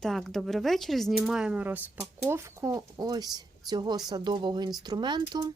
Так, добрий вечір. Знімаємо розпаковку ось цього садового інструменту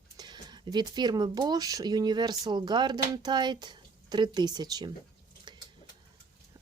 від фірми Bosch Universal Garden Tide 3000.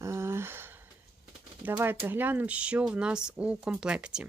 Е, Давайте глянемо, що в нас у комплекті.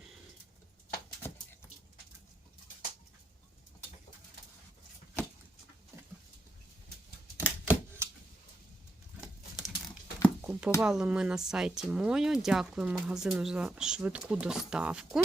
Купували ми на сайті Мою. Дякую магазину за швидку доставку.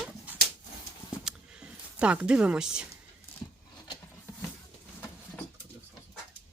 Так, дивимось.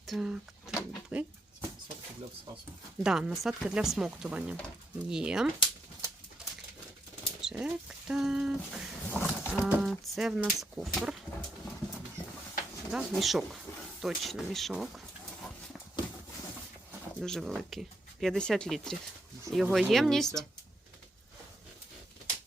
Так, труби. Насадка для всасу. Да, насадка для всмоктування. Є. Чек, так. А, це в нас кофр. Да, мішок. Точно, мішок. Дуже великий. 50 літрів. Його ємність?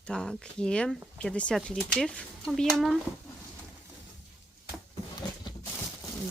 Так, є 50 літрів об'ємом.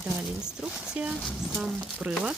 Далі інструкція, сам прилад.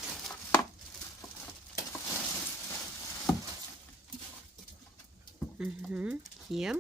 Угу, є.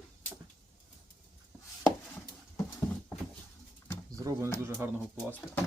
Зроблений з дуже гарного пластику.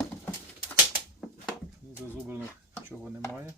Зазубрено чого немає.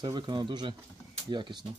Все виконано дуже якісно.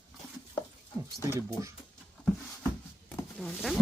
Ну, в стилі Bosch. Добре.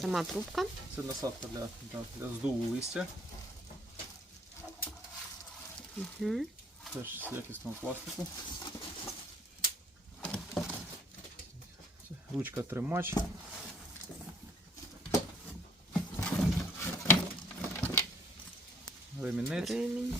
Сама трубка. Це насадка для, для, для здуву листя. Угу. Теж з якісного пластику. Ручка тримач. Ремінець Ремінь.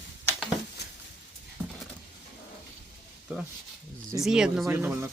та З'єднувальна.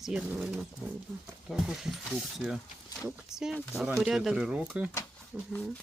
з'єднувальна Угу. Колба. також інструкція. Інструкція та Гарантія порядок. 3 роки. Угу.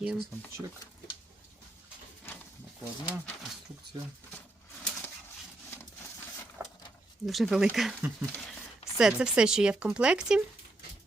Є. Це сам чек. Накладна інструкція. Дуже велика. Все, це все, що є в комплекті.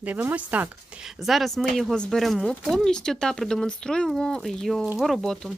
Дивимось так. Зараз ми його зберемо повністю та продемонструємо його роботу.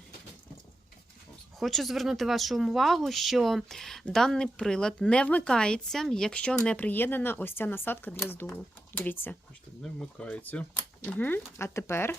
Хочу звернути вашу увагу, що даний прилад не вмикається, якщо не приєднана ось ця насадка для здуву. Дивіться. Не вмикається. Угу. А тепер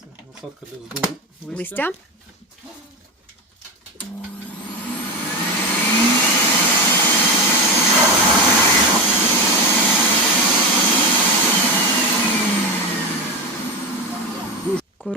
Це насадка для здуву листя. листя.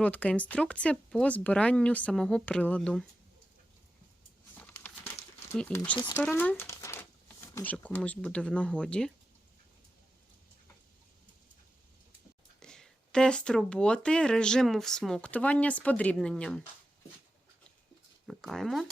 Коротка інструкція по збиранню самого приладу. І інша сторона. Може, комусь буде в нагоді. Тест роботи режиму всмоктування з подрібненням. Вмикаємо.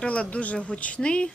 Прилад дуже гучний,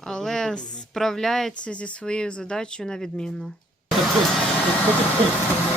але справляється зі своєю задачею на відмінно.